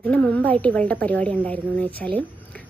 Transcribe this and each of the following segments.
അതിന് മുമ്പായിട്ട് ഇവളുടെ പരിപാടി ഉണ്ടായിരുന്നു എന്ന് വെച്ചാൽ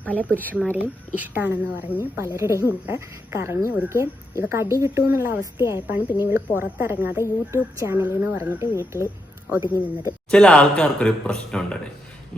പല പുരുഷന്മാരെയും ഇഷ്ടമാണെന്ന് പറഞ്ഞ് പലരുടെയും കൂടെ കറങ്ങി ഒരിക്കൽ ഇവക്ക് അടി കിട്ടുമെന്നുള്ള അവസ്ഥയായപ്പോഴാണ് പിന്നെ ഇവൾ പുറത്തിറങ്ങാതെ യൂട്യൂബ് ചാനൽ എന്ന് പറഞ്ഞിട്ട് വീട്ടിൽ ഒതുങ്ങി നിന്നത്. ചില ആൾക്കാർക്കൊരു പ്രശ്നമുണ്ടേ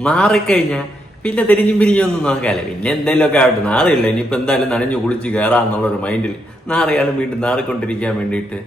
മാറിക്കഴിഞ്ഞാൽ പിന്നെ തിരിഞ്ഞും പിരിഞ്ഞും ഒന്നും നോക്കാല്ലേ? പിന്നെ എന്തെങ്കിലുമൊക്കെ ആവട്ടെ. നാറിയില്ല? ഇനിയിപ്പോൾ എന്തായാലും നനഞ്ഞു കുളിച്ച് കയറാന്നുള്ളൊരു മൈൻഡിൽ നാറിയാലും വീണ്ടും നാറിക്കൊണ്ടിരിക്കാൻ വേണ്ടിയിട്ട്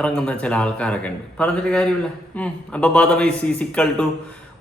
ഇറങ്ങുന്ന ചില ആൾക്കാരൊക്കെ ഉണ്ട്. പറഞ്ഞിട്ട് കാര്യമില്ല. അപ്പം അപ്പൊ ബാധമൈ സി സിക്കൾ ടു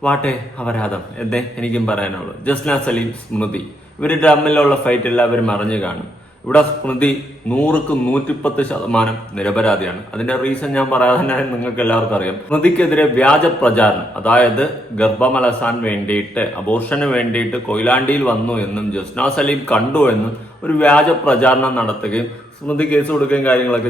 വാട്ടെ അപരാധം എന്തേ? എനിക്കും പറയാനുള്ളൂ. ജസ്ന സലീം സ്മൃതി. ഇവരുടെ തമ്മിലുള്ള ഫൈറ്റ് എല്ലാവരും അറിഞ്ഞു കാണും. ഇവിടെ സ്മൃതി നൂറുക്ക് നൂറ്റിപ്പത്ത് ശതമാനം നിരപരാധിയാണ്. അതിന്റെ റീസൺ ഞാൻ പറയാതെ നിങ്ങൾക്ക് എല്ലാവർക്കും അറിയാം. സ്മൃതിക്കെതിരെ വ്യാജ പ്രചാരണം അതായത് ഗർഭമലസാൻ വേണ്ടിയിട്ട് അബോർഷന് വേണ്ടിയിട്ട് കൊയിലാണ്ടിയിൽ വന്നു എന്നും ജസ്ന സലീം കണ്ടു എന്നും ഒരു വ്യാജ പ്രചാരണം നടത്തുകയും സ്മൃതി കേസ് കൊടുക്കുകയും കാര്യങ്ങളൊക്കെ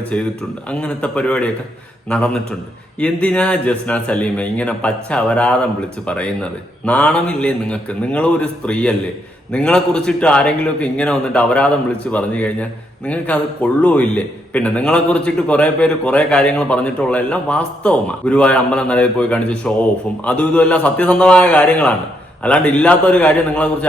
ചെയ്തിട്ടുണ്ട്. അങ്ങനത്തെ പരിപാടിയൊക്കെ നടന്നിട്ടുണ്ട്. എന്തിനാ ജസ്ന സലീമ ഇങ്ങനെ പച്ച അപരാധം വിളിച്ച് പറയുന്നത്? നാണമില്ലേ നിങ്ങൾക്ക്? നിങ്ങളും ഒരു സ്ത്രീയല്ലേ. നിങ്ങളെ കുറിച്ചിട്ട് ആരെങ്കിലുമൊക്കെ ഇങ്ങനെ വന്നിട്ട് അപരാധം വിളിച്ച് പറഞ്ഞു കഴിഞ്ഞാൽ നിങ്ങൾക്ക് അത് കൊള്ളുമില്ലേ പിന്നെ നിങ്ങളെ കുറിച്ചിട്ട് കുറെ പേര് കുറെ കാര്യങ്ങൾ പറഞ്ഞിട്ടുള്ള എല്ലാം വാസ്തവമാണ്. ഗുരുവായൂർ അമ്പലം നിലയിൽ പോയി കാണിച്ച ഷോ ഓഫും അതും ഇതും എല്ലാം സത്യസന്ധമായ കാര്യങ്ങളാണ്. അല്ലാണ്ട് ഇല്ലാത്ത ഒരു കാര്യം നിങ്ങളെ കുറിച്ച്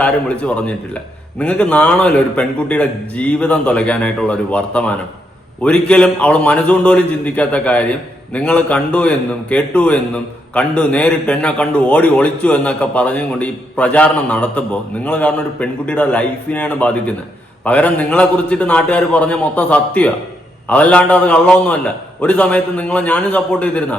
ആരും വിളിച്ച് പറഞ്ഞിട്ടില്ല. നിങ്ങൾക്ക് നാണമല്ലോ ഒരു പെൺകുട്ടിയുടെ ജീവിതം തുലയ്ക്കാനായിട്ടുള്ള ഒരു വർത്തമാനം. ഒരിക്കലും അവൾ മനസ്സുകൊണ്ട് പോലും ചിന്തിക്കാത്ത കാര്യം നിങ്ങൾ കണ്ടു എന്നും കേട്ടു എന്നും കണ്ടു നേരിട്ട് എന്നെ കണ്ടു ഓടി ഒളിച്ചു എന്നൊക്കെ പറഞ്ഞും കൊണ്ട് ഈ പ്രചാരണം നടത്തുമ്പോൾ നിങ്ങൾ കാരണം ഒരു പെൺകുട്ടിയുടെ ലൈഫിനെയാണ് ബാധിക്കുന്നത്. പകരം നിങ്ങളെ കുറിച്ചിട്ട് നാട്ടുകാർ പറഞ്ഞ മൊത്തം സത്യമാണ് അതല്ലാണ്ട് അത് കള്ളമൊന്നുമല്ല. ഒരു സമയത്ത് നിങ്ങളെ ഞാനും സപ്പോർട്ട് ചെയ്തിരുന്ന.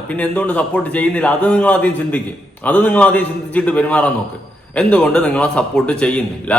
പിന്നെ എന്തുകൊണ്ട് സപ്പോർട്ട് ചെയ്യുന്നില്ല? അത് നിങ്ങൾ ആദ്യം ചിന്തിക്കും. അത് നിങ്ങൾ ആദ്യം ചിന്തിച്ചിട്ട് പെരുമാറാൻ നോക്ക്. എന്തുകൊണ്ട് നിങ്ങളെ സപ്പോർട്ട് ചെയ്യുന്നില്ല?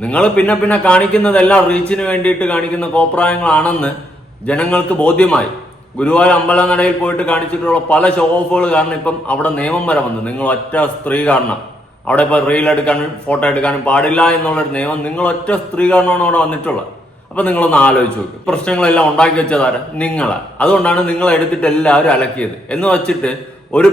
നിങ്ങൾ പിന്നെ പിന്നെ കാണിക്കുന്നതെല്ലാം റീച്ചിന് വേണ്ടിയിട്ട് കാണിക്കുന്ന കോപ്രായങ്ങളാണെന്ന് ജനങ്ങൾക്ക് ബോധ്യമായി. ഗുരുവായൂർ അമ്പലനടയിൽ പോയിട്ട് കാണിച്ചിട്ടുള്ള പല ഷോ ഓഫുകൾ കാരണം ഇപ്പം അവിടെ നിയമം വരെ വന്നു. നിങ്ങൾ ഒറ്റ സ്ത്രീ കാരണം അവിടെ ഇപ്പൊ റീൽ എടുക്കാനും ഫോട്ടോ എടുക്കാനും പാടില്ല എന്നുള്ളൊരു നിയമം നിങ്ങൾ ഒറ്റ സ്ത്രീ കാരണമാണ് അവിടെ വന്നിട്ടുള്ളത്. അപ്പൊ നിങ്ങളൊന്ന് ആലോചിച്ച് നോക്ക്. പ്രശ്നങ്ങളെല്ലാം ഉണ്ടാക്കി വെച്ചതാരാ നിങ്ങളാ. അതുകൊണ്ടാണ് നിങ്ങൾ എടുത്തിട്ട് എല്ലാവരും അലക്കിയത്. എന്ന് വെച്ചിട്ട് ഒരു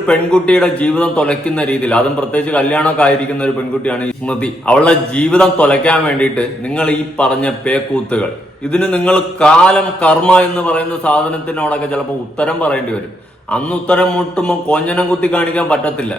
പെൺകുട്ടിയുടെ ജീവിതം തുലയ്ക്കുന്ന രീതിയിൽ അതും പ്രത്യേകിച്ച് കല്യാണമൊക്കെ ആയിരിക്കുന്ന ഒരു പെൺകുട്ടിയാണ് ഈ സ്മൃതി. അവളുടെ ജീവിതം തുലയ്ക്കാൻ വേണ്ടിയിട്ട് നിങ്ങൾ ഈ പറഞ്ഞ പേക്കൂത്തുകൾ ഇതിന് നിങ്ങൾ കാലം കർമ്മ എന്ന് പറയുന്ന സാധനത്തിനോടൊക്കെ ചിലപ്പോൾ ഉത്തരം പറയേണ്ടി വരും. അന്ന് ഉത്തരം മുട്ടുമ്പോൾ കൊഞ്ഞനം കുത്തി കാണിക്കാൻ പറ്റത്തില്ല.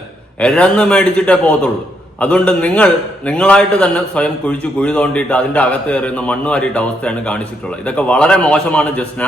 എരന്ന് മേടിച്ചിട്ടേ പോകത്തുള്ളൂ. അതുകൊണ്ട് നിങ്ങൾ നിങ്ങളായിട്ട് തന്നെ സ്വയം കുഴിച്ചു കുഴി തോണ്ടിയിട്ട് അതിന്റെ അകത്ത് കയറിയുന്ന മണ്ണ് വാരിയിട്ട് അവസ്ഥയാണ് കാണിച്ചിട്ടുള്ളത്. ഇതൊക്കെ വളരെ മോശമാണ് ജസ്ന.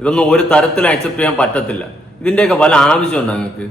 ഇതൊന്നും ഒരു തരത്തിൽ അക്സെപ്റ്റ് ചെയ്യാൻ പറ്റത്തില്ല. ഇതിന്റെയൊക്കെ വല്ല ആവശ്യമുണ്ടോ നിങ്ങൾക്ക്?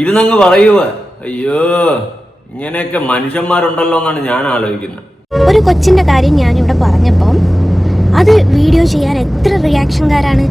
ഇരുന്നങ്ങ് പറയുക അയ്യോ ഇങ്ങനെയൊക്കെ മനുഷ്യന്മാരുണ്ടല്ലോ എന്നാണ് ഞാൻ ആലോചിക്കുന്നത്. ഒരു കൊച്ചിന്റെ കാര്യം ഞാൻ ഇവിടെ പറഞ്ഞപ്പം അത് വീഡിയോ ചെയ്യാൻ എത്ര റിയാക്ഷൻകാരാണ്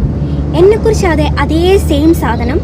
എന്നെ കുറിച്ച് അതെ അതേ സെയിം സാധനം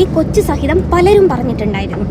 ഈ കൊച്ചു സഹിതം പലരും പറഞ്ഞിട്ടുണ്ടായിരുന്നു.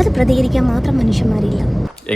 അത് പ്രതികരിക്കാൻ മാത്രം മനുഷ്യന്മാരില്ല.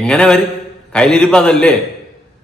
എങ്ങനെ വരും? കയ്യിലിരിപ്പതല്ലേ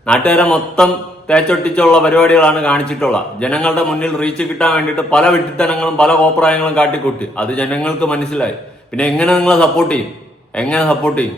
നാട്ടുകാരെ മൊത്തം തേച്ചൊട്ടിച്ചുള്ള പരിപാടികളാണ് കാണിച്ചിട്ടുള്ളത്. ജനങ്ങളുടെ മുന്നിൽ റീച്ച് കിട്ടാൻ വേണ്ടിയിട്ട് പല വെട്ടിത്തനങ്ങളും പല കോപ്രായങ്ങളും കാട്ടിക്കൂട്ടി. അത് ജനങ്ങൾക്ക് മനസ്സിലായി. പിന്നെ എങ്ങനെ നിങ്ങളെ സപ്പോർട്ട് ചെയ്യും? എങ്ങനെ സപ്പോർട്ട് ചെയ്യും?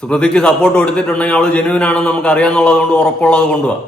സ്മൃതിക്ക് സപ്പോർട്ട് കൊടുത്തിട്ടുണ്ടെങ്കിൽ അവൾ ജനുവിനാണെന്ന് നമുക്ക് അറിയാന്നുള്ളത് കൊണ്ട് ഉറപ്പുള്ളത് കൊണ്ടുവാ.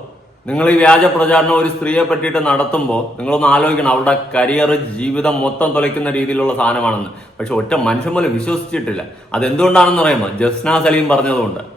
നിങ്ങൾ ഈ വ്യാജ പ്രചാരണം ഒരു സ്ത്രീയെ പറ്റിയിട്ട് നടത്തുമ്പോൾ നിങ്ങളൊന്ന് ആലോചിക്കണം. അവളുടെ കരിയർ ജീവിതം മൊത്തം തുലയ്ക്കുന്ന രീതിയിലുള്ള സാധനമാണെന്ന്. പക്ഷെ ഒറ്റ മനുഷ്യൻ പോലും വിശ്വസിച്ചിട്ടില്ല. അതെന്തുകൊണ്ടാണെന്ന് അറിയാമോ ജസ്ന സലീം പറഞ്ഞതുകൊണ്ട്.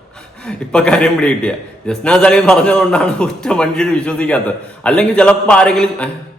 ഇപ്പൊ കാര്യം പിടി കിട്ടിയ. ജസ്ന സലീം പറഞ്ഞതുകൊണ്ടാണ് ഒറ്റ മനുഷ്യന് വിശ്വസിക്കാത്തത്. അല്ലെങ്കിൽ ചിലപ്പോൾ ആരെങ്കിലും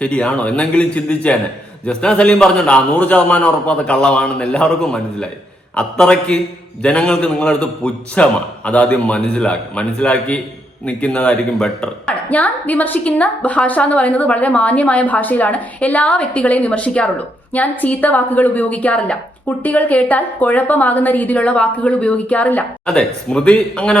ശരിയാണോ? എന്നെങ്കിലും ചിന്തിച്ചേനെ. ജസ്ന സലീം പറഞ്ഞോണ്ട് ആ നൂറ് ശതമാനം ഉറപ്പാത്ത കള്ളമാണെന്ന് എല്ലാവർക്കും മനസ്സിലായി. അത്രയ്ക്ക് ജനങ്ങൾക്ക് നിങ്ങളടുത്ത് പുച്ഛമാണ്. അതാദ്യം മനസ്സിലാക്കി. മനസ്സിലാക്കി നിൽക്കുന്നതായിരിക്കും ബെറ്റർ ഞാൻ വിമർശിക്കുന്ന ഭാഷ എന്ന് പറയുന്നത് വളരെ മാന്യമായ ഭാഷയിലാണ് എല്ലാ വ്യക്തികളെയും വിമർശിക്കാറുള്ളൂ. ഞാൻ ചീത്ത വാക്കുകൾ ഉപയോഗിക്കാറില്ല. കുട്ടികൾ കേട്ടാൽ കുഴപ്പമാകുന്ന രീതിയിലുള്ള വാക്കുകൾ ഉപയോഗിക്കാറില്ല. അതെ സ്മൃതി അങ്ങനെ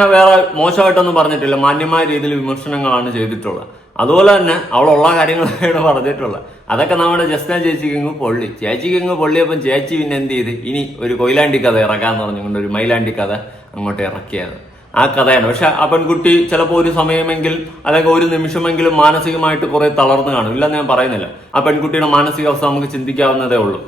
വേറെ മോശമായിട്ടൊന്നും പറഞ്ഞിട്ടില്ല. മാന്യമായ രീതിയിൽ വിമർശനങ്ങളാണ് ചെയ്തിട്ടുള്ളത്. അതുപോലെ തന്നെ അവളുള്ള കാര്യങ്ങളാണ് പറഞ്ഞിട്ടുള്ളത്. അതൊക്കെ നമ്മുടെ ജസ്ന ചേച്ചിക്ക് ഇങ്ങ് പൊള്ളി. ചേച്ചിക്ക് ഇങ്ങ് പൊള്ളിയപ്പം ചേച്ചി പിന്നെ എന്ത് ചെയ്ത്? ഇനി ഒരു കൊയിലാണ്ടി കഥ ഇറക്കാന്ന് പറഞ്ഞുകൊണ്ട് ഒരു മൈലാണ്ടി കഥ അങ്ങോട്ട് ഇറക്കിയത്. ആ കഥയാണ്. പക്ഷെ ആ പെൺകുട്ടി ചിലപ്പോൾ ഒരു സമയമെങ്കിൽ അല്ലെങ്കിൽ ഒരു നിമിഷമെങ്കിലും മാനസികമായിട്ട് കുറെ തളർന്നു കാണും. ഇല്ലെന്ന് ഞാൻ പറയുന്നില്ല. ആ പെൺകുട്ടിയുടെ മാനസികാവസ്ഥ നമുക്ക് ചിന്തിക്കാവുന്നതേ ഉള്ളൂ.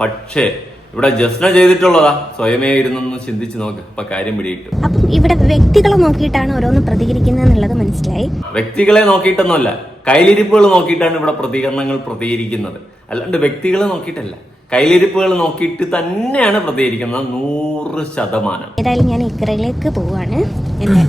പക്ഷേ ഇവിടെ ജസ്ന ചെയ്തിട്ടുള്ളതാ. സ്വയമേ ഇരുന്നൊന്ന് ചിന്തിച്ച് നോക്ക്. അപ്പൊ കാര്യം പിടിയിട്ടു. അപ്പം ഇവിടെ വ്യക്തികളെ നോക്കിയിട്ടാണ് ഓരോന്ന് പ്രതികരിക്കുന്നത് എന്നുള്ളത് മനസ്സിലായി? വ്യക്തികളെ നോക്കിയിട്ടൊന്നുമല്ല. കയ്യിലിരിപ്പുകൾ നോക്കിയിട്ടാണ് ഇവിടെ പ്രതികരണങ്ങൾ പ്രതികരിക്കുന്നത്. അല്ലാണ്ട് വ്യക്തികളെ നോക്കിയിട്ടല്ല. കയ്യിലിരിപ്പുകൾ നോക്കിയിട്ട് തന്നെയാണ് പ്രതികരിക്കുന്നത്. നൂറ് ശതമാനം. ഏതായാലും ഞാൻ ഇക്കറയിലേക്ക് പോവാണ്. എന്റെ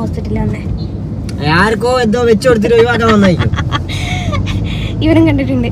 ഹോസ്പിറ്റലിൽ വന്നേ? ആർക്കോ എന്തോ വെച്ചു കൊടുത്തിട്ട് ഒഴിവാക്കാൻ വന്നായിരിക്കും ഇവരും കണ്ടിട്ടുണ്ട്.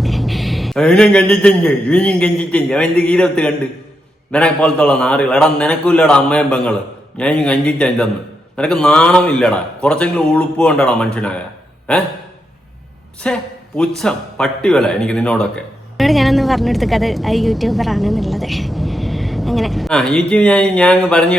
അവനും കണ്ടിട്ടുണ്ട് ഇവനും കണ്ടിട്ടുണ്ട്. അവൻ എന്ത് ഗീരത്ത് കണ്ട്? നിനക്ക് പോലത്തുള്ള നാറുകൾ. എടാ നിനക്കില്ലടാ അമ്മയും പെങ്ങൾ. ഞാൻ കഞ്ചിച്ചാൻ തന്ന്. നിനക്ക് നാണമില്ലടാ കുറച്ചെങ്കിലും ഉളുപ്പ് കൊണ്ടടാ മനുഷ്യനായ. ഏ? ഛേ പുച്ഛം പട്ടി വില എനിക്ക് നിന്നോടൊക്കെ. ഞാനൊന്ന് പറഞ്ഞു കൊടുത്തത് അത് യൂട്യൂബർ ആണെന്നുള്ളത് അങ്ങനെ. ആ യൂട്യൂബ് ഞാൻ ഞാൻ അങ്ങ് പറഞ്ഞു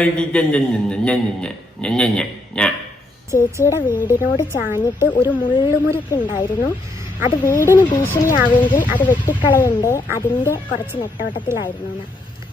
ചേച്ചിയുടെ വീടിനോട് ചാഞ്ഞിട്ട് ഒരു മുള്ളുമുരുക്ക് ഉണ്ടായിരുന്നു അത് വീടിന് ഭീഷണിയാവുമെങ്കിൽ അത് വെട്ടിക്കളയണ്ടേ? അതിന്റെ കുറച്ച് നെട്ടോട്ടത്തിലായിരുന്നു എന്ന്.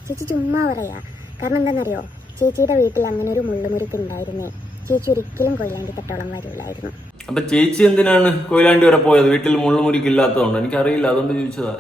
ചേച്ചി ചുമ്മാ പറയാ. കാരണം എന്താണെന്നറിയോ ചേച്ചിയുടെ വീട്ടിൽ അങ്ങനെ ഒരു മുള്ളുമുരുക്ക് ഉണ്ടായിരുന്നേ. ചേച്ചി ഒരിക്കലും കൊല്ലാണ്ടി തട്ടോളം വരില്ലായിരുന്നു അപ്പൊ ചേച്ചി എന്തിനാണ് കൊയിലാണ്ടി വരെ പോയത്? വീട്ടിൽ മുള്ളുമുരുക്ക് ഇല്ലാത്തതുകൊണ്ട്. എനിക്കറിയില്ല. അതുകൊണ്ട് ചോദിച്ചതാ.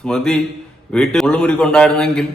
സ്മൃതി വീട്ടിൽ മുള്ളുമുരുക്ക് ഉണ്ടായിരുന്നെങ്കിൽ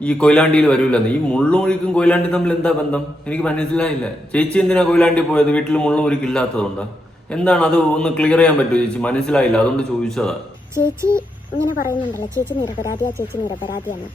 ഈ കൊയിലാണ്ടിയിൽ വരൂലെന്ന്. ഈ മുള്ളുമുരിക്കും കൊയിലാണ്ടി തമ്മിൽ എന്താ ബന്ധം? എനിക്ക് മനസ്സിലായില്ല. ചേച്ചി എന്തിനാ കൊയിലാണ്ടി പോയത്? വീട്ടിൽ മുള്ളുമുരിക്ക് ഇല്ലാത്തതുകൊണ്ട്? എന്താണ് അത് ഒന്ന് ക്ലിയർ ചെയ്യാൻ പറ്റുമോ ചേച്ചി? മനസ്സിലായില്ല. അതുകൊണ്ട് ചോദിച്ചതാ. ചേച്ചി ഇങ്ങനെ പറയുന്നുണ്ടല്ലോ. ചേച്ചി നിരപരാധിയാ ചേച്ചി നിരപരാധിയാണ്.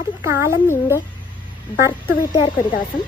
അത് കാലം നിന്റെ ഭർത്ത് വീട്ടുകാർക്ക് ഒരു ദിവസം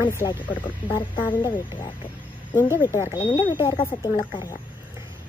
മനസ്സിലാക്കി കൊടുക്കും. ഭർത്താവിന്റെ വീട്ടുകാർക്ക്. നിന്റെ വീട്ടുകാർക്കല്ല. നിന്റെ വീട്ടുകാർക്ക് ആ സത്യങ്ങളൊക്കെ അറിയാം.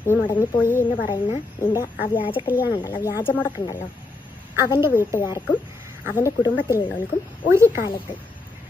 നീ മുടങ്ങിപ്പോയി എന്ന് പറയുന്ന നിന്റെ ആ വ്യാജ കല്യാണം ഉണ്ടല്ലോ വ്യാജ മുടക്കുണ്ടല്ലോ അവന്റെ വീട്ടുകാർക്കും അവന്റെ കുടുംബത്തിലുള്ളവർക്കും ഒരു കാലത്ത്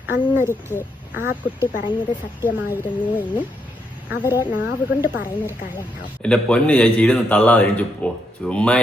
അന്നൊരിക്കൽ ആ കുട്ടി പറഞ്ഞത് സത്യമായിരുന്നു എന്ന് അവരെ നാവ് കൊണ്ട് പറയുന്ന ഒരു കാലം ഉണ്ടാവും എന്റെ പൊന്ന് ചേച്ചി ഇരുന്ന് തള്ളാതെ പോ. ചുമ്മാ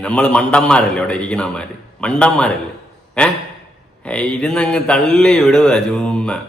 നമ്മൾ മണ്ടന്മാരല്ലേ അവിടെ ഇരിക്കണമാര് മണ്ടന്മാരല്ലേ? ഏ? ഏ, ഇരുന്നങ്ങ് തള്ളി വിടുക ചുമ്മാ.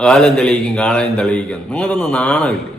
കാലം തെളിയിക്കും കാലം തെളിയിക്കും. നിങ്ങൾക്കൊന്ന് നാണമില്ലേ?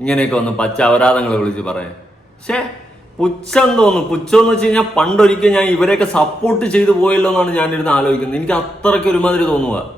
ഇങ്ങനെയൊക്കെ ഒന്ന് പച്ച അപരാധങ്ങൾ വിളിച്ച് പറയാൻ. പക്ഷേ പുച്ഛം തോന്നുന്നു. പുച്ഛം എന്ന് വെച്ച് കഴിഞ്ഞാൽ പണ്ടൊരിക്കൽ ഞാൻ ഇവരെയൊക്കെ സപ്പോർട്ട് ചെയ്തു പോയല്ലോ എന്നാണ് ഞാനിരുന്ന് ആലോചിക്കുന്നത്. എനിക്ക് അത്രയ്ക്ക് ഒരുമാതിരി തോന്നുക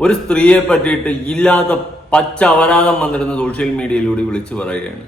ഒരു സ്ത്രീയെ പറ്റിയിട്ട് ഇല്ലാത്ത പച്ച അപരാധം വന്നിരുന്ന സോഷ്യൽ മീഡിയയിലൂടെ വിളിച്ചു പറയുകയാണ്.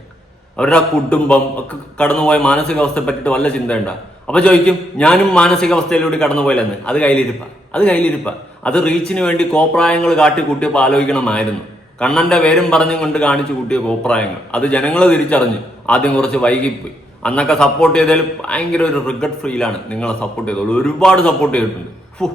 അവരുടെ ആ കുടുംബം ഒക്കെ കടന്നുപോയ മാനസികാവസ്ഥയെ പറ്റിയിട്ട് വല്ല ചിന്തയുണ്ട? അപ്പൊ ചോദിക്കും ഞാനും മാനസികാവസ്ഥയിലൂടെ കടന്നുപോയില്ലെന്ന്. അത് കയ്യിലിരിപ്പ അത് കയ്യിലിരിപ്പ. അത് റീച്ചിന് വേണ്ടി കോപ്രായങ്ങൾ കാട്ടി കൂട്ടിയപ്പോൾ ആലോചിക്കണമായിരുന്നു. കണ്ണന്റെ പേരും പറഞ്ഞും കൊണ്ട് കാണിച്ചു കൂട്ടിയ കോപ്രായങ്ങൾ. അത് ജനങ്ങൾ തിരിച്ചറിഞ്ഞു. ആദ്യം കുറച്ച് വൈകിപ്പോയി. അന്നൊക്കെ സപ്പോർട്ട് ചെയ്തതിൽ ഭയങ്കര ഒരു റിഗ്രറ്റ് ഫീലാണ് നിങ്ങളെ സപ്പോർട്ട് ചെയ്തോളൂ ഒരുപാട് സപ്പോർട്ട് ചെയ്തിട്ടുണ്ട്. ഫു,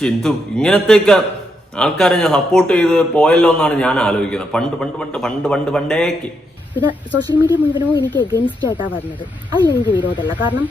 ഷിന്ദു ഇങ്ങനത്തെയൊക്കെ ആൾക്കാരെ ഞാൻ സപ്പോർട്ട് ചെയ്ത് പോയല്ലോ എന്നാണ് ഞാൻ ആലോചിക്കുന്നത്. പണ്ട് പണ്ട് പണ്ട് പണ്ട് പണ്ട് പണ്ടേക്ക്. പിന്നെ സോഷ്യൽ മീഡിയ മുഴുവനോ എനിക്ക് എഗൈൻസ്റ്റ് ആയിട്ടാ വരുന്നത് അതിൽ എനിക്ക് വിരോധമല്ല. കാരണം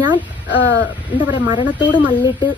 ഞാൻ എന്താ പറയുക മരണത്തോട് മല്ലിട്ട്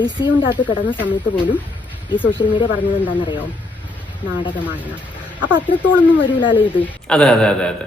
ഐ സി യുന്റെ അകത്ത് കിടന്ന സമയത്ത് പോലും ഈ സോഷ്യൽ മീഡിയ പറഞ്ഞത് എന്താണെന്നറിയോ? നാടകമാണ്. അപ്പം അത്രത്തോളൊന്നും വരൂലല്ലോ ഇത്? അതെ അതെ അതെ അതെ.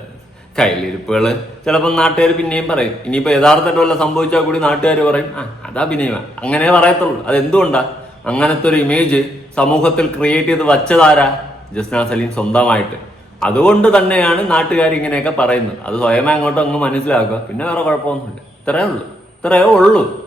കയ്യിലിരിപ്പുകൾ. ചിലപ്പോൾ നാട്ടുകാർ പിന്നെയും പറയും. ഇനിയിപ്പോ യഥാർത്ഥമായിട്ട് വല്ല സംഭവിച്ചാൽ കൂടി നാട്ടുകാർ പറയും. ആ അത് അഭിനയമാണ് അങ്ങനെ പറയത്തുള്ളൂ. അതെന്തുകൊണ്ടാ? അങ്ങനത്തെ ഒരു ഇമേജ് സമൂഹത്തിൽ ക്രിയേറ്റ് ചെയ്ത് വച്ചതാരാ? ജസ്ന സലീം സ്വന്തമായിട്ട്. അതുകൊണ്ട് തന്നെയാണ് നാട്ടുകാർ ഇങ്ങനെയൊക്കെ പറയുന്നത്. അത് സ്വയമേ അങ്ങോട്ടും അങ്ങ് മനസ്സിലാക്കുക. പിന്നെ വേറെ കുഴപ്പമൊന്നുമില്ല. ഇത്രയേ ഉള്ളൂ. ഇത്രയേ ഉള്ളൂ.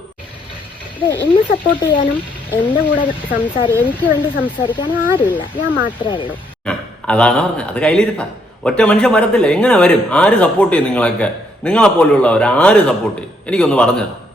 എന്നെ സപ്പോർട്ട് ചെയ്യാനും എന്റെ കൂടെ സംസാരി എനിക്ക് വേണ്ടി സംസാരിക്കാനും ആരുമില്ല. ഞാൻ മാത്രമേ ഉള്ളൂ. അതാണ് പറഞ്ഞത്. അത് കയ്യിലിരിപ്പ. ഒറ്റ മനുഷ്യൻ വരത്തില്ല. എങ്ങനെ വരും? ആര് സപ്പോർട്ട് ചെയ്യും നിങ്ങളൊക്കെ? നിങ്ങളെ പോലെയുള്ളവർ ആര് സപ്പോർട്ട് ചെയ്യും? എനിക്കൊന്ന് പറഞ്ഞു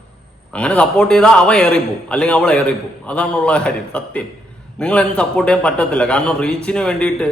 അങ്ങനെ സപ്പോർട്ട് ചെയ്താൽ അവ ഏറിപ്പോവും അല്ലെങ്കിൽ അവൾ ഏറിപ്പോവും. അതാണുള്ള കാര്യം സത്യം. നിങ്ങൾ എന്ത് സപ്പോർട്ട് ചെയ്യാൻ പറ്റത്തില്ല. കാരണം റീച്ചിന് വേണ്ടിയിട്ട്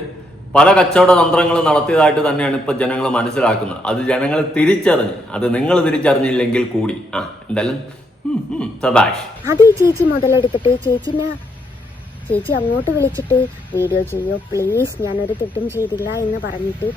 പല കച്ചവട തന്ത്രങ്ങൾ നടത്തിയതായിട്ട് തന്നെയാണ് ഇപ്പൊ ജനങ്ങൾ മനസ്സിലാക്കുന്നത്. അത് ജനങ്ങൾ തിരിച്ചറിഞ്ഞ് അത് നിങ്ങൾ തിരിച്ചറിഞ്ഞില്ലെങ്കിൽ കൂടി. ആ എന്തായാലും? സബാഷ്. അത് ഈ ചേച്ചി മുതലെടുത്തിട്ട് ചേച്ചിനെ ചേച്ചി അങ്ങോട്ട് വിളിച്ചിട്ട് വീഡിയോ ചെയ്യോ പ്ലീസ് ഞാനൊരു തെറ്റും ചെയ്തില്ല എന്ന് പറഞ്ഞിട്ട്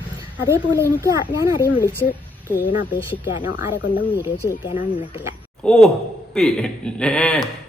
അതേപോലെ എനിക്ക് ഞാൻ ആരെയും വിളിച്ച് കേണ അപേക്ഷിക്കാനോ ആരെ കൊണ്ടും വീഡിയോ ചെയ്യിക്കാനോ നിന്നിട്ടില്ല. ഓ പിന്നെ.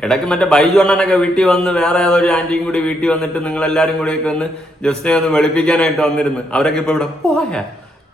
ഇടയ്ക്ക് മറ്റേ ബൈജു അണ്ണനൊക്കെ വീട്ടിൽ വന്ന് വേറെ ഏതൊരു ആന്റിയും കൂടി വീട്ടിൽ വന്നിട്ട് നിങ്ങൾ എല്ലാരും കൂടി ഒക്കെ ഒന്ന് ജസ്റ്റിനെ ഒന്ന് വെളുപ്പിക്കാനായിട്ട് വന്നിരുന്നു. അവരൊക്കെ ഇപ്പൊ ഇവിടെ പോയ?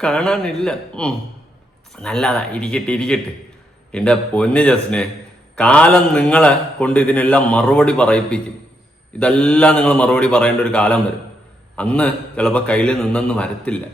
കാണാനില്ല. നല്ലതാ ഇരിക്കട്ടെ ഇരിക്കട്ടെ. എന്റെ പൊന്ന് ജസ്നെ കാലം നിങ്ങളെ കൊണ്ട് ഇതിനെല്ലാം മറുപടി പറയിപ്പിക്കും. ഇതെല്ലാം നിങ്ങൾ മറുപടി പറയേണ്ട ഒരു കാലം വരും. അന്ന് ചിലപ്പോൾ കയ്യിൽ നിന്നെന്ന് വരത്തില്ല.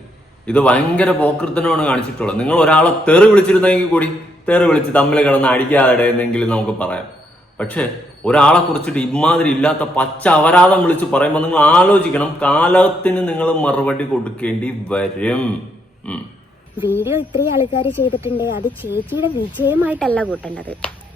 ഇത് ഭയങ്കര പോക്കൃത്തനമാണ് കാണിച്ചിട്ടുള്ളത്. നിങ്ങൾ ഒരാളെ തെറി വിളിച്ചിരുന്നെങ്കിൽ കൂടി തെറി വിളിച്ച് തമ്മിൽ കിടന്ന് അടിക്കാതെ എന്നെങ്കിലും നമുക്ക് പറയാം. പക്ഷേ ഒരാളെ കുറിച്ചിട്ട് ഇമാതിരി ഇല്ലാത്ത പച്ച അപരാധം വിളിച്ച് പറയുമ്പോൾ നിങ്ങൾ ആലോചിക്കണം കാലത്തിന് നിങ്ങൾ മറുപടി കൊടുക്കേണ്ടി വരും. വീഡിയോ ഇത്രയും ആൾക്കാർ ചെയ്തിട്ടുണ്ട്. അത് ചേച്ചിയുടെ വിജയമായിട്ടല്ല കൂട്ടേണ്ടത്.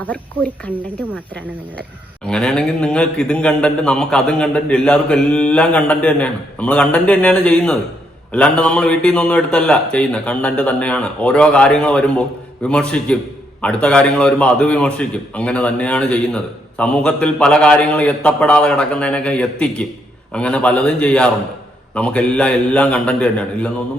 അവർക്കൊരു കണ്ടന്റ് മാത്രമാണ് നിങ്ങൾ അങ്ങനെയാണെങ്കിൽ നിങ്ങൾക്ക് ഇതും കണ്ടന്റ് നമുക്ക് അതും കണ്ടന്റ് എല്ലാവർക്കും എല്ലാം കണ്ടന്റ് തന്നെയാണ്. നമ്മൾ കണ്ടന്റ് തന്നെയാണ് ചെയ്യുന്നത്. അല്ലാണ്ട് നമ്മൾ വീട്ടിൽ നിന്നൊന്നും എടുത്തല്ല ചെയ്യുന്നത്. കണ്ടന്റ് തന്നെയാണ്. ഓരോ കാര്യങ്ങൾ വരുമ്പോൾ വിമർശിക്കും. അടുത്ത കാര്യങ്ങൾ വരുമ്പോൾ അത് വിമർശിക്കും. അങ്ങനെ തന്നെയാണ് ചെയ്യുന്നത്. സമൂഹത്തിൽ പല കാര്യങ്ങളും എത്തപ്പെടാതെ കിടക്കുന്നതിനൊക്കെ എത്തിക്കും. അങ്ങനെ പലതും ചെയ്യാറുണ്ട്. നമുക്കെല്ലാം എല്ലാം കണ്ടന്റ് തന്നെയാണ്. ഇല്ലെന്നൊന്നും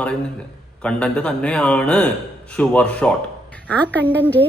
പറയുന്നില്ല. കണ്ടന്റ് തന്നെയാണ് ഷുവർ ഷോട്ട് ആ കണ്ടന്റ്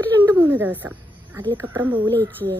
ഒരു രണ്ട് മൂന്ന് ദിവസം. അതിലേക്കപ്പുറം പോകില്ല ചേച്ചിയെ.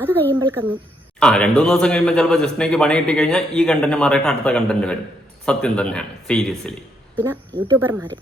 അത് കഴിയുമ്പോഴേക്കങ്ങ് ആ രണ്ടു മൂന്ന് ദിവസം കഴിയുമ്പോൾ ചിലപ്പോൾ ജസ്റ്റിനേക്ക് പണി കിട്ടി കഴിഞ്ഞാൽ ഈ കണ്ടന്റ് മാറിയിട്ട് അടുത്ത കണ്ടന്റ് വരും. സത്യം തന്നെയാണ്. സീരിയസ്ലി പിന്നെ യൂട്യൂബർമാർ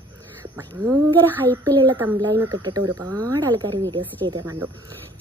ഭയങ്കര ഹൈപ്പിലുള്ള തമ്പ്ലൈനൊക്കെ ഇട്ടിട്ട് ഒരുപാട് ആൾക്കാർ വീഡിയോസ് ചെയ്ത് കണ്ടു.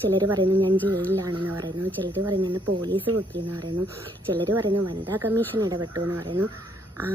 ചിലർ പറയുന്നു ഞാൻ ജയിലിലാണെന്ന് പറയുന്നു. ചിലർ പറയുന്നു എന്നെ പോലീസ് പൊക്കിയെന്ന് പറയുന്നു. ചിലർ പറയുന്നു വനിതാ കമ്മീഷൻ ഇടപെട്ടു എന്ന് പറയുന്നു.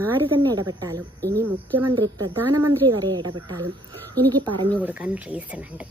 ആര് തന്നെ ഇടപെട്ടാലും ഇനി മുഖ്യമന്ത്രി പ്രധാനമന്ത്രി വരെ ഇടപെട്ടാലും എനിക്ക് പറഞ്ഞു കൊടുക്കാൻ റീസൺ ഉണ്ട്.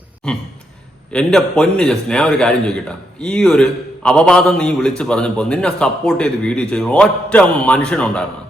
എന്റെ പൊന്ന് ജസ്റ്റ് ഞാൻ ഒരു കാര്യം ചോദിക്കട്ടെ? ഈ ഒരു അപവാദം നീ വിളിച്ച് പറഞ്ഞപ്പോൾ നിന്നെ സപ്പോർട്ട് ചെയ്ത് വീഡിയോ ചെയ്യുന്ന ഒറ്റ മനുഷ്യനുണ്ടായിരുന്നു.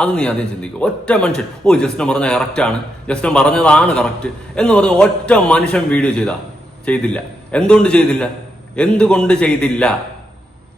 അത് നീ ആദ്യം ചിന്തിക്കും. ഒറ്റ മനുഷ്യൻ ഓ ജസ്റ്റൻ പറഞ്ഞ കറക്റ്റ് ആണ്. ജസ്റ്റിന് പറഞ്ഞതാണ് കറക്റ്റ് എന്ന് പറഞ്ഞ ഒറ്റ മനുഷ്യൻ വീഡിയോ ചെയ്താ. ചെയ്തില്ല. എന്തുകൊണ്ട് ചെയ്തില്ല? എന്തുകൊണ്ട് ചെയ്തില്ല?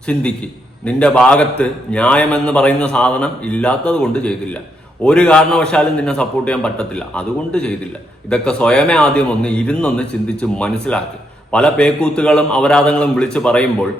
ചിന്തിക്ക്. നിന്റെ ഭാഗത്ത് ന്യായമെന്ന് പറയുന്ന സാധനം ഇല്ലാത്തത് കൊണ്ട് ചെയ്തില്ല. ഒരു കാരണവശാലും നിന്നെ സപ്പോർട്ട് ചെയ്യാൻ പറ്റത്തില്ല. അതുകൊണ്ട് ചെയ്തില്ല. ഇതൊക്കെ സ്വയമേ ആദ്യം ഒന്ന് ഇരുന്നൊന്ന് ചിന്തിച്ച് മനസ്സിലാക്കി. പല പേക്കൂത്തുകളും അപരാധങ്ങളും വിളിച്ച് പറയുമ്പോൾ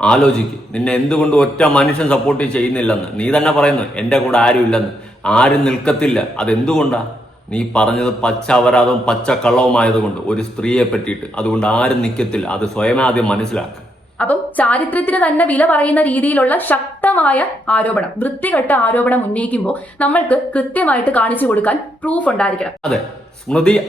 ആലോചിക്ക്. നിന്നെ എന്തുകൊണ്ട് ഒറ്റ മനുഷ്യൻ സപ്പോർട്ട് ചെയ്യുന്നില്ലെന്ന്. നീ തന്നെ പറയുന്നു എന്റെ കൂടെ ആരും ഇല്ലെന്ന്. ആരും നിൽക്കത്തില്ല. അതെന്തുകൊണ്ടാ? നീ പറഞ്ഞത് പച്ച അപരാധവും പച്ച കള്ളവുമായതുകൊണ്ട് ഒരു സ്ത്രീയെ പറ്റിയിട്ട്. അതുകൊണ്ട് ആരും നിൽക്കത്തില്ല അത് സ്വയം ആദ്യം മനസ്സിലാക്കുക അപ്പം ചാരിത്രത്തിന് തന്നെ വില പറയുന്ന രീതിയിലുള്ള ശക്തമായ ആരോപണം വൃത്തികെട്ട ആരോപണം ഉന്നയിക്കുമ്പോൾ നമ്മൾക്ക് കൃത്യമായിട്ട് കാണിച്ചു കൊടുക്കാൻ പ്രൂഫ് ഉണ്ടായിരിക്കണം. അതെ. സ്മൃതി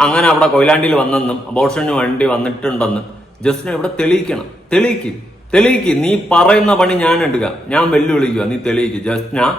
അങ്ങനെ അവിടെ കൊയിലാണ്ടിയിൽ വന്നെന്നും അബോർഷന് വേണ്ടി വന്നിട്ടുണ്ടെന്നും ജസ്റ്റിനെ ഇവിടെ തെളിയിക്കണം. തെളിയിക്ക്. തെളിയിക്ക് നീ പറയുന്ന പണി ഞാൻ എടുക്കാം. ഞാൻ വെല്ലുവിളിക്കുക നീ തെളിയിക്ക്. ജസ്റ്റിന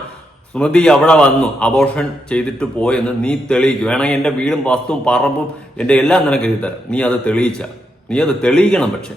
സ്മൃതി അവിടെ വന്നു. അബോർഷൻ ചെയ്തിട്ട് പോയെന്ന് നീ തെളിയിക്കും. വേണമെങ്കിൽ എന്റെ വീടും വസ്തുവും പറമ്പും എന്റെ എല്ലാം നിനക്ക് എഴുതി തരാം നീ അത് തെളിയിച്ച. നീ അത് തെളിയിക്കണം പക്ഷെ.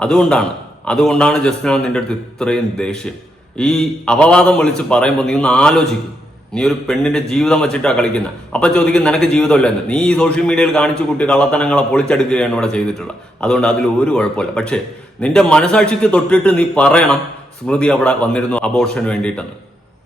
അതുകൊണ്ടാണ്. അതുകൊണ്ടാണ് ജസ്റ്റിനാണ് നിന്റെ അടുത്ത് ഇത്രയും ദേഷ്യം. ഈ അപവാദം വിളിച്ച് പറയുമ്പോൾ നീ ഒന്ന് ആലോചിക്കും. നീ ഒരു പെണ്ണിന്റെ ജീവിതം വെച്ചിട്ടാ കളിക്കുന്നത് അപ്പൊ ചോദിക്കും നിനക്ക് ജീവിതമില്ലെന്ന് നീ ഈ സോഷ്യൽ മീഡിയയിൽ കാണിച്ചു കുട്ടി കള്ളത്തനങ്ങളെ പൊളിച്ചെടുക്കുകയാണ് ഇവിടെ ചെയ്തിട്ടുള്ളത്. അതുകൊണ്ട് അതിൽ ഒരു കുഴപ്പമില്ല. പക്ഷേ നിന്റെ മനസാക്ഷിക്ക് തൊട്ടിട്ട് നീ പറയണം സ്മൃതി അവിടെ വന്നിരുന്നു അബോർഷന് വേണ്ടിയിട്ടെന്ന്.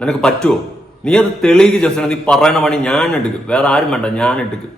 നിനക്ക് പറ്റുമോ നീ അത് തെളിയിക്ക് ജസ്റ്റ് നീ പറയണ പണി ഞാൻ എടുക്കും. വേറെ ആരും വേണ്ട ഞാൻ എടുക്കും.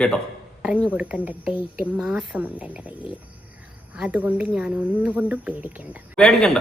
കേട്ടോ? പറഞ്ഞു കൊടുക്കേണ്ട ഡേറ്റ് മാസമുണ്ട് എന്റെ കയ്യിൽ. അതുകൊണ്ട് ഞാൻ ഒന്നുകൊണ്ടും പേടിക്കണ്ട. പേടിക്കണ്ട.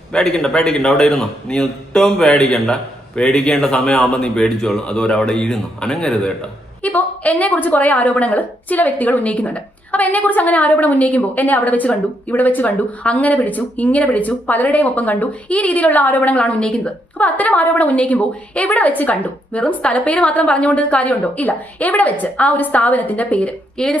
പേടിക്കണ്ട പേടിക്കണ്ട. അവിടെ ഇരുന്നോ? നീ ഒട്ടും പേടിക്കണ്ട. പേടിക്കേണ്ട സമയമാകുമ്പോൾ നീ പേടിച്ചോളും. അതുപോലെ അവിടെ ഇരുന്നു. അനങ്ങരുത് കേട്ടോ. ഇപ്പോ എന്നെ കുറിച്ച് കുറെ ആരോപണങ്ങൾ ചില വ്യക്തികൾ ഉന്നയിക്കുന്നുണ്ട്. അപ്പൊ എന്നെ കുറിച്ച് അങ്ങനെ ആരോപണം ഉന്നയിക്കുമ്പോൾ എന്നെ അവിടെ വെച്ച് കണ്ടു ഇവിടെ വെച്ച് കണ്ടു അങ്ങനെ പിടിച്ചു ഇങ്ങനെ പിടിച്ചു പലരുടെയും ഒപ്പം കണ്ടു ഈ രീതിയിലുള്ള ആരോപണങ്ങളാണ് ഉന്നയിക്കുന്നത്. അപ്പൊ അത്തരം ആരോപണം ഉന്നയിക്കുമ്പോൾ എവിടെ വെച്ച് കണ്ടു? വെറും സ്ഥലപ്പേര് മാത്രം പറഞ്ഞുകൊണ്ട് കാര്യമുണ്ടോ? ഇല്ല. എവിടെ വെച്ച്? ആ ഒരു സ്ഥാപനത്തിന്റെ പേര്. ഏത്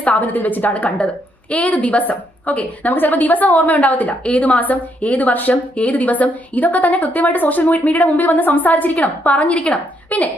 സ്ഥാപനത്തിൽ വെച്ചിട്ടാണ് കണ്ടത്? ഏത് ദിവസം? ഓക്കെ നമുക്ക് ചിലപ്പോൾ ദിവസം ഓർമ്മ ഉണ്ടാവത്തില്ല ഏത് മാസം ഏത് വർഷം ഏത് ദിവസം? ഇതൊക്കെ തന്നെ കൃത്യമായിട്ട് സോഷ്യൽ മീഡിയയുടെ മുമ്പിൽ വന്ന് സംസാരിച്ചിരിക്കണം പറഞ്ഞിരിക്കണം. പിന്നെ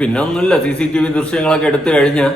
പിന്നെ ഒന്നുമില്ല സി സി ടി വി ദൃശ്യങ്ങളൊക്കെ എടുത്തു കഴിഞ്ഞ്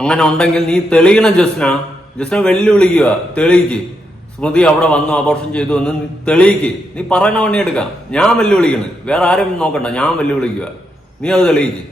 അങ്ങനെ ഉണ്ടെങ്കിൽ നീ തെളിയണം ജസ്ന ജസ്ന വെല്ലുവിളിക്കുക തെളിയിക്ക്. സ്മൃതി അവിടെ വന്നു അബോർഷൻ ചെയ്തു എന്ന് നീ തെളിയിക്ക്. നീ പറയണ പണി എടുക്കാം. ഞാൻ വെല്ലുവിളിക്കണ്. വേറെ ആരും നോക്കണ്ട ഞാൻ വെല്ലുവിളിക്കുക. നീ അത് തെളിയിക്ക്.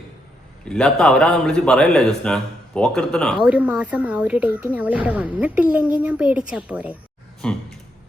ഇല്ലാത്ത അവരാ വിളിച്ച് പറയല്ലേ ജസ്ന? പോക്കർത്തനോ ആ ഒരു മാസം ആ ഒരു ഡേറ്റിന് അവൾ ഇവിടെ വന്നിട്ടില്ലെങ്കിൽ ഞാൻ പേടിച്ചാ പോരെ.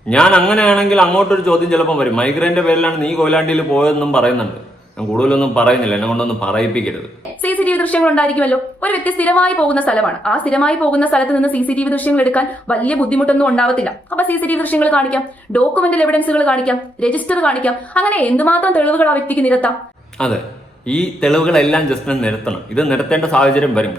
ഞാൻ അങ്ങനെയാണെങ്കിൽ അങ്ങോട്ടൊരു ചോദ്യം ചിലപ്പം വരും. മൈഗ്രൈന്റെ പേരിലാണ് നീ കൊയിലാണ്ടിയിൽ പോയതെന്നും പറയുന്നുണ്ട്. ഞാൻ കൂടുതലൊന്നും പറയുന്നില്ല. എന്നെ കൊണ്ടൊന്നും പറയിപ്പിക്കരുത്. സി സി ടി വി ദൃശ്യങ്ങൾ ഉണ്ടായിരിക്കുമല്ലോ. ഒരു വ്യക്തി സ്ഥിരമായി പോകുന്ന സ്ഥലമാണ്. ആ സ്ഥിരമായി പോകുന്ന സ്ഥലത്ത് നിന്ന് സി സി ടി വി ദൃശ്യങ്ങൾ എടുക്കാൻ വലിയ ബുദ്ധിമുട്ടൊന്നും ഉണ്ടാവത്തില്ല. അപ്പൊ സി സി ടി വി ദൃശ്യങ്ങൾ കാണിക്കാം. ഡോക്യുമെന്റൽ എവിഡൻസുകൾ കാണിക്കാം. രജിസ്റ്റർ കാണിക്കാം. അങ്ങനെ എന്തുമാത്രം തെളിവുകൾ ആ വ്യക്തിക്ക് നിരത്താം? അതെ. ഈ തെളിവുകളെല്ലാം ജസ്റ്റിന് നിരത്തണം. ഇത് നിരത്തേണ്ട സാഹചര്യം വരും.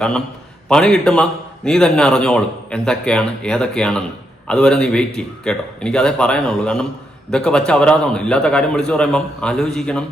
കാരണം പണി കിട്ടുമ്പോൾ നീ തന്നെ അറിഞ്ഞോളും എന്തൊക്കെയാണ് ഏതൊക്കെയാണെന്ന്. അതുവരെ നീ വെയിറ്റ് ചെയ്യും കേട്ടോ? എനിക്കതേ പറയാനുള്ളൂ. കാരണം ഇതൊക്കെ വച്ച അപരാധമാണ്. ഇല്ലാത്ത കാര്യം വിളിച്ചു പറയുമ്പം ആലോചിക്കണം.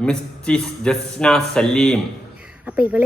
മിസ്റ്റിസ് ജസ്ന സലീം. അപ്പോൾ ഇവൾ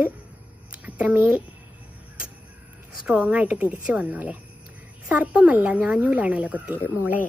അത്രമേൽ സ്ട്രോങ് ആയിട്ട് തിരിച്ചു വന്നോലെ സർപ്പമല്ല ഞാഞ്ഞൂലാണല്ലോ കൊത്തിയത്. മോളെ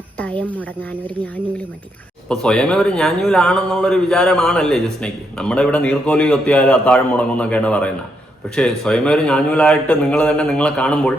അത്തായം മുടങ്ങാൻ ഒരു ഞാഞ്ഞൂൽ മതി. അപ്പൊ സ്വയമേ ഒരു ഞാഞ്ഞൂലാണെന്നുള്ളൊരു വിചാരമാണല്ലേ ജസ്നയ്ക്ക്? നമ്മുടെ ഇവിടെ നീർക്കോലി കൊത്തിയാൽ അത്താഴം മുടങ്ങും എന്നൊക്കെയാണ് പറയുന്നത്. പക്ഷേ സ്വയമേ ഒരു ഞാഞ്ഞൂലായിട്ട് നിങ്ങൾ തന്നെ നിങ്ങളെ കാണുമ്പോൾ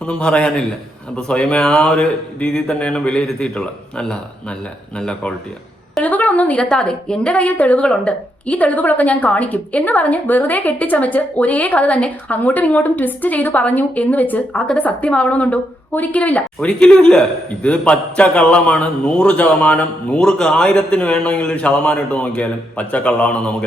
ഒന്നും പറയാനില്ല. അപ്പൊ സ്വയമേ ആ ഒരു രീതിയിൽ തന്നെയാണ് വിലയിരുത്തിയിട്ടുള്ളത്. നല്ല നല്ല നല്ല ക്വാളിറ്റിയാണ് തെളിവുകളൊന്നും നിരത്താതെ എന്റെ കയ്യിൽ തെളിവുകളുണ്ട്. ഈ തെളിവുകളൊക്കെ ഞാൻ കാണിക്കും എന്ന് പറഞ്ഞ് വെറുതെ കെട്ടിച്ചമച്ച് ഒരേ കഥ തന്നെ അങ്ങോട്ടും ഇങ്ങോട്ടും ട്വിസ്റ്റ് ചെയ്ത് പറഞ്ഞു എന്ന് വെച്ച് ആ കഥ സത്യമാവണമെന്നുണ്ടോ? ഒരിക്കലും ഇല്ല. ഒരിക്കലും ഇല്ല. ഇത് പച്ച കള്ളമാണ്. നൂറ് ശതമാനം നൂറ് ആയിരത്തിന് വേണമെങ്കിൽ ശതമാനം ഇട്ട് നോക്കിയാലും പച്ച കള്ളമാണെന്ന് നമുക്ക്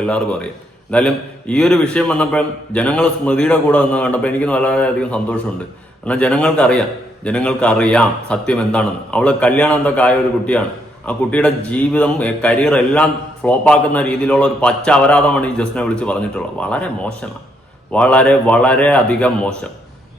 എല്ലാവർക്കും അറിയാം. എന്തായാലും ഈ ഒരു വിഷയം വന്നപ്പോഴും ജനങ്ങൾ സ്മൃതിയുടെ കൂടെ വന്ന് കണ്ടപ്പോൾ എനിക്ക് വളരെയധികം സന്തോഷമുണ്ട്. എന്നാൽ ജനങ്ങൾക്കറിയാം ജനങ്ങൾക്കറിയാം സത്യം എന്താണെന്ന്. അവൾ കല്യാണം എന്തൊക്കെ ആയ ഒരു കുട്ടിയാണ്. ആ കുട്ടിയുടെ ജീവിതം കരിയർ എല്ലാം ഫ്ലോപ്പാക്കുന്ന രീതിയിലുള്ള ഒരു പച്ച അപരാധമാണ് ഈ ജസ്റ്റിനെ വിളിച്ച് പറഞ്ഞിട്ടുള്ളത്. വളരെ മോശമാണ്. വളരെ വളരെ അധികം മോശം.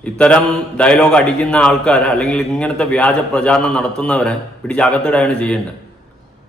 ഇത്തരം ഡയലോഗ് അടിക്കുന്ന ആൾക്കാർ അല്ലെങ്കിൽ ഇങ്ങനത്തെ വ്യാജ പ്രചാരണം നടത്തുന്നവരെ പിടിച്ച് അകത്തിടുകയാണ് ചെയ്യേണ്ടത്.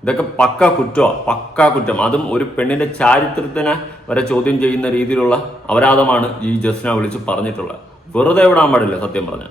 ഇതൊക്കെ പക്ക കുറ്റമാണ് പക്ക കുറ്റം. അതും ഒരു പെണ്ണിന്റെ ചാരിത്രത്തിനെ വരെ ചോദ്യം ചെയ്യുന്ന രീതിയിലുള്ള അപരാധമാണ് ഈ ജസ്ന വിളിച്ച് പറഞ്ഞിട്ടുള്ളത്. വെറുതെ വിടാൻ പാടില്ല സത്യം പറഞ്ഞ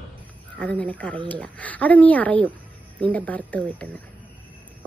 അത് നിനക്കറിയില്ല. അത് നീ അറിയും നിന്റെ ഭർത്താവ് വീട്ടിൽ നിന്ന്.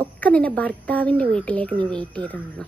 ഒക്കെ നിന്റെ ഭർത്താവിന്റെ വീട്ടിലേക്ക് നീ വെയിറ്റ് ചെയ്ത് നിന്നു.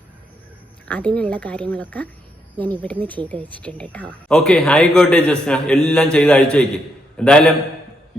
അതിനുള്ള കാര്യങ്ങളൊക്കെ ഞാൻ ഇവിടുന്ന് ചെയ്തു വെച്ചിട്ടുണ്ട് കേട്ടോ ഓക്കെ ആയിക്കോട്ടെ ജസ്ന എല്ലാം ചെയ്ത് അയച്ചേക്ക് എന്തായാലും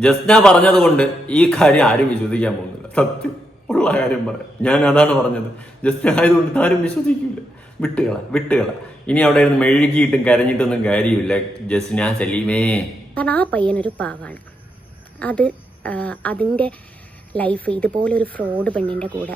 ജസ്ന പറഞ്ഞത് കൊണ്ട് ഈ കാര്യം ആരും വിശ്വസിക്കാൻ പോകുന്നില്ല. സത്യം. ഉള്ള കാര്യം പറയാം. ഞാൻ അതാണ് പറഞ്ഞത്. ജസ്റ്റ് ആയതുകൊണ്ട് ആരും വിശ്വസിക്കില്ല വിട്ടുകള വിട്ടുകള ഇനി അവിടെ ഇരുന്ന് മെഴുകിയിട്ടും കരഞ്ഞിട്ടൊന്നും കാര്യമില്ല. ജസ്ന സലീമേ. കാരണം ആ പയ്യനൊരു പാവാണ്. അത് അതിന്റെ ലൈഫ് ഇതുപോലൊരു ഫ്രോഡ് പെണ്ണിന്റെ കൂടെ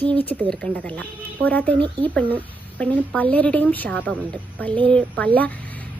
ജീവിച്ച് തീർക്കേണ്ടതല്ല. പോരാത്തതിന് ഈ പെണ്ണ് പെണ്ണിന് പലരുടെയും ശാപമുണ്ട്. പല പല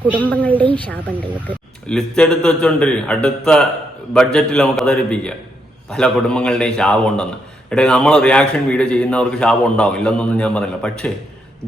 കുടുംബങ്ങളുടെയും ശാപമുണ്ട് ഇവർക്ക്. ലിസ്റ്റ് എടുത്ത് വെച്ചോണ്ട് അടുത്ത ബഡ്ജറ്റിൽ നമുക്ക് അവതരിപ്പിക്കാം. പല കുടുംബങ്ങളുടെയും ശാപം ഉണ്ടെന്ന് ഇടയിൽ നമ്മൾ റിയാക്ഷൻ വീഡിയോ ചെയ്യുന്നവർക്ക് ശാപം ഉണ്ടാവും ഇല്ലെന്നൊന്നും ഞാൻ പറയില്ല പക്ഷേ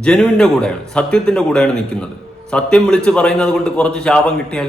ജനുവിന്റെ കൂടെയാണ് സത്യത്തിന്റെ കൂടെയാണ് നിൽക്കുന്നത്. സത്യം വിളിച്ച് പറയുന്നത് കൊണ്ട് കുറച്ച് ശാപം കിട്ടിയാൽ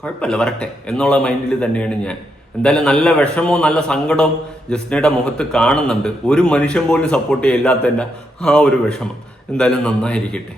കുഴപ്പമില്ല വരട്ടെ എന്നുള്ള മൈൻഡിൽ തന്നെയാണ് ഞാൻ. എന്തായാലും നല്ല വിഷമവും നല്ല സങ്കടവും ജസ്നയുടെ മുഖത്ത് കാണുന്നുണ്ട്. ഒരു മനുഷ്യൻ പോലും സപ്പോർട്ട് ചെയ്യില്ലാത്തതിന്റെ ആ ഒരു വിഷമം എന്തായാലും നന്നായിരിക്കട്ടെ.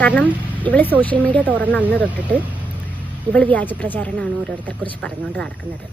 കാരണം ഇവൾ സോഷ്യൽ മീഡിയ തുറന്ന് അന്ന് തൊട്ടിട്ട് ഇവൾ വ്യാജ പ്രചാരണമാണ് ഓരോരുത്തരെ കുറിച്ച് പറഞ്ഞുകൊണ്ട് നടക്കുന്നത്.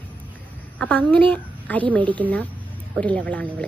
അപ്പം അങ്ങനെ അരി മേടിക്കുന്ന ഒരു ലെവലാണ് ഇവൾ.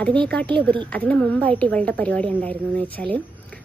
അതിനേക്കാട്ടിലുപരി അതിന് മുമ്പായിട്ട് ഇവളുടെ പരിപാടി ഉണ്ടായിരുന്നു എന്ന് വെച്ചാൽ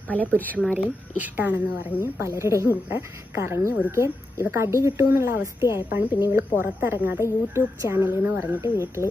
പല പുരുഷന്മാരെയും ഇഷ്ടമാണെന്ന് പറഞ്ഞ് പലരുടെയും കൂടെ കറങ്ങി ഒരിക്കൽ ഇവക്ക് അടി കിട്ടുമെന്നുള്ള അവസ്ഥയായപ്പോഴാണ് പിന്നെ ഇവൾ പുറത്തിറങ്ങാതെ യൂട്യൂബ് ചാനൽ എന്ന് പറഞ്ഞിട്ട് വീട്ടിൽ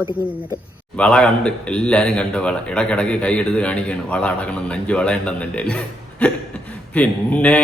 ഒതുങ്ങി നിന്നത്. വള കണ്ട് എല്ലാരും കണ്ട് വള. ഇടക്കിടക്ക് കൈ എടുത്ത് കാണിക്കാണ്. വള അടക്കണം അഞ്ച് വളയുണ്ടെന്ന് പിന്നെ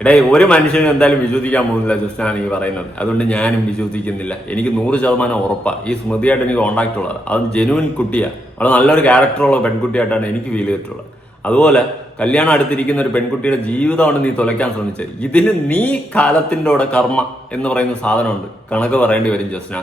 ഇടേ ഒരു മനുഷ്യനും എന്തായാലും വിശ്വസിക്കാൻ പോകുന്നില്ല ജസ്റ്റാണ് ഈ പറയുന്നത്. അതുകൊണ്ട് ഞാനും വിശ്വസിക്കുന്നില്ല. എനിക്ക് നൂറ് ശതമാനം ഉറപ്പാണ് ഈ സ്മൃതിയായിട്ട് എനിക്ക് കോണ്ടാക്ട് ഉള്ളത് അത് ജെനുവിൻ കുട്ടിയാണ് വളരെ നല്ലൊരു ക്യാരക്ടറുള്ള പെൺകുട്ടിയായിട്ടാണ് എനിക്ക് ഫീൽ ചെയ്തിട്ടുള്ളത്. അതുപോലെ കല്യാണം അടുത്തിരിക്കുന്ന ഒരു പെൺകുട്ടിയുടെ ജീവിതമാണ് നീ തുലയ്ക്കാൻ ശ്രമിച്ചത്. ഇതിന് നീ കാലത്തിന്റെ കൂടെ കർമ്മ എന്ന് പറയുന്ന സാധനമുണ്ട്. കണക്ക് പറയേണ്ടി വരും ജസ്ന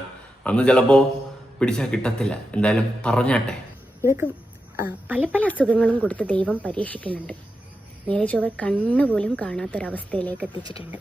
അന്ന് ചിലപ്പോൾ പിടിച്ചാൽ കിട്ടത്തില്ല. എന്തായാലും പറഞ്ഞാട്ടെ. ഇതൊക്കെ പല പല അസുഖങ്ങളും കൊടുത്ത് ദൈവം പരീക്ഷിക്കുന്നുണ്ട്. നേരെ ചൊവ്വ കണ്ണ് പോലും കാണാത്തൊരവസ്ഥയിലേക്ക് എത്തിച്ചിട്ടുണ്ട്.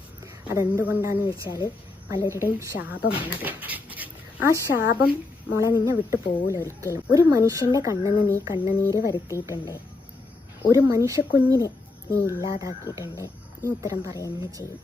അതെന്തുകൊണ്ടാന്ന് വെച്ചാൽ പലരുടെയും ശാപമാണത്. ആ ശാപം മോളെ നിന്നെ വിട്ടു പോകില്ല ഒരിക്കലും. ഒരു മനുഷ്യന്റെ കണ്ണിന് നീ കണ്ണുനീര് വരുത്തിയിട്ടുണ്ട്. ഒരു മനുഷ്യ കുഞ്ഞിനെ നീ ഇല്ലാതാക്കിയിട്ടുണ്ട്. നീ ഉത്തരം പറയുക ചെയ്യും?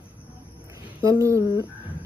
ഞാൻ നീ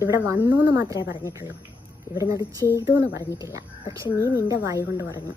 ഇവിടെ വന്നു എന്ന് മാത്രമേ പറഞ്ഞിട്ടുള്ളൂ. ഇവിടുന്ന് അത് ചെയ്തു എന്ന് പറഞ്ഞിട്ടില്ല. പക്ഷെ നീ നിന്റെ വായു കൊണ്ട് പറഞ്ഞു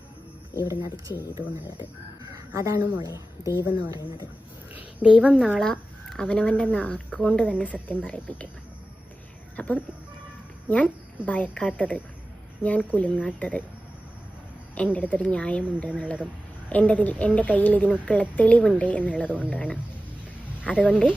ഇവിടുന്ന് അത് ചെയ്തു എന്നുള്ളത് അതാണ് മോളെ ദൈവം എന്ന് പറയുന്നത്. ദൈവം നാളെ അവനവന്റെ നാക്കുകൊണ്ട് തന്നെ സത്യം പറയിപ്പിക്കും. അപ്പം ഞാൻ ഭയക്കാത്തത് ഞാൻ കുലുങ്ങാത്തത് എന്റെ അടുത്തൊരു ന്യായമുണ്ട് എന്നുള്ളതും എന്റെ എന്റെ കയ്യിൽ ഇതിനൊക്കെയുള്ള തെളിവുണ്ട് എന്നുള്ളത് കൊണ്ടാണ്. അതുകൊണ്ട്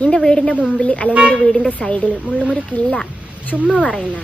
നിന്റെ വീടിന്റെ മുമ്പിൽ അല്ലെങ്കിൽ നിന്റെ വീടിന്റെ സൈഡിൽ മുള്ളുമുരുക്കില്ല ചുമ്മാ പറയുന്ന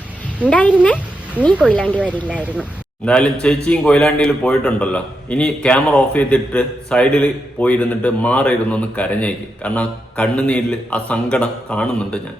ഉണ്ടായിരുന്നേ നീ കൊയിലാണ്ടി വരില്ലായിരുന്നു. എന്തായാലും ചേച്ചിയും കൊയിലാണ്ടിയിൽ പോയിട്ടുണ്ടല്ലോ. ഇനി ക്യാമറ ഓഫ് ചെയ്തിട്ട് സൈഡിൽ പോയിരുന്നിട്ട് മാറിയിരുന്നു ഒന്ന് കരഞ്ഞേക്ക്. കാരണം കണ്ണുനീരിൽ ആ സങ്കടം കാണുന്നുണ്ട് ഞാൻ.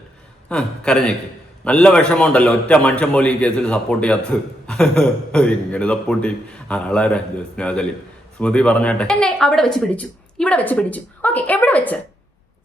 ആ കരഞ്ഞേക്ക്. നല്ല വിഷമമുണ്ടല്ലോ. ഒറ്റ മനുഷ്യൻ പോലും ഈ കേസിൽ സപ്പോർട്ട് ചെയ്യാത്തത്. ഇങ്ങനെ സപ്പോർട്ട് ചെയ്യും. ആളാരാ ജസ്നാജലി സ്മൃതി പറഞ്ഞാട്ടെ. എന്നെ അവിടെ വെച്ച് പിടിച്ചു. ഇവിടെ വെച്ച് പിടിച്ചു. ഓക്കെ എവിടെ വെച്ച്?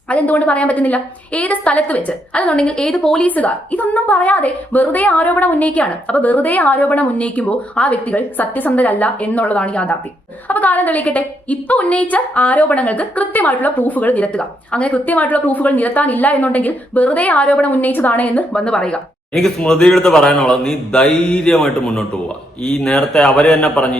അതെന്തുകൊണ്ട് പറയാൻ പറ്റുന്നില്ല? ഏത് സ്ഥലത്ത് വെച്ച്? അല്ലെന്നുണ്ടെങ്കിൽ ഏത് പോലീസുകാർ? ഇതൊന്നും പറയാതെ വെറുതെ ആരോപണം ഉന്നയിക്കുകയാണ്. അപ്പൊ വെറുതെ ആരോപണം ഉന്നയിക്കുമ്പോൾ ആ വ്യക്തികൾ സത്യസന്ധരല്ല എന്നുള്ളതാണ് യാഥാർത്ഥ്യം. അപ്പൊ കാലം തെളിയിക്കട്ടെ. ഇപ്പൊ ഉന്നയിച്ച ആരോപണങ്ങൾക്ക് കൃത്യമായിട്ടുള്ള പ്രൂഫുകൾ നിരത്തുക. അങ്ങനെ കൃത്യമായിട്ടുള്ള പ്രൂഫുകൾ നിരത്താനില്ല എന്നുണ്ടെങ്കിൽ വെറുതെ ആരോപണം ഉന്നയിച്ചതാണ് എന്ന് വന്ന് പറയുക. എനിക്ക് സ്മൃതിയുടെ അടുത്ത് പറയാനുള്ളത് നീ ധൈര്യമായിട്ട് മുന്നോട്ട് പോവാ ഈ നേരത്തെ അവരെ തന്നെ പറഞ്ഞു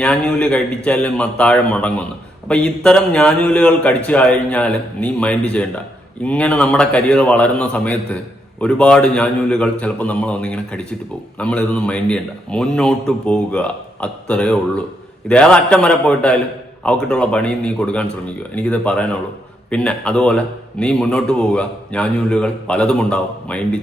ഞാനൂൽ കടിച്ചാലും മത്താഴം മുടങ്ങുമെന്ന്. അപ്പൊ ഇത്തരം ഞാനൂലുകൾ കടിച്ചു കഴിഞ്ഞാൽ നീ മൈൻഡ് ചെയ്യണ്ട. ഇങ്ങനെ നമ്മുടെ കരിയർ വളരുന്ന സമയത്ത് ഒരുപാട് ഞാനൂലുകൾ ചിലപ്പോൾ നമ്മൾ വന്നിങ്ങനെ കടിച്ചിട്ട് പോകും. നമ്മൾ ഇതൊന്നും മൈൻഡ് ചെയ്യണ്ട. മുന്നോട്ട് പോവുക. അത്രേ ഉള്ളൂ. ഇത് അറ്റം വരെ പോയിട്ടായാലും അവക്കിട്ടുള്ള പണിയും നീ കൊടുക്കാൻ ശ്രമിക്കുക. എനിക്കിത് പറയാനുള്ളൂ. പിന്നെ അതുപോലെ നീ മുന്നോട്ട് പോവുക. ഞാനൂലുകൾ പലതും ഉണ്ടാവും. മൈൻഡ്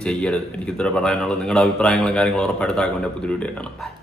ചെയ്യരുത്. എനിക്കിത്ര പറയാനുള്ളൂ. നിങ്ങളുടെ അഭിപ്രായങ്ങളും കാര്യങ്ങളും ഉറപ്പെടുത്താക്കാൻ പുതിയ വീഡിയോ കാണാം.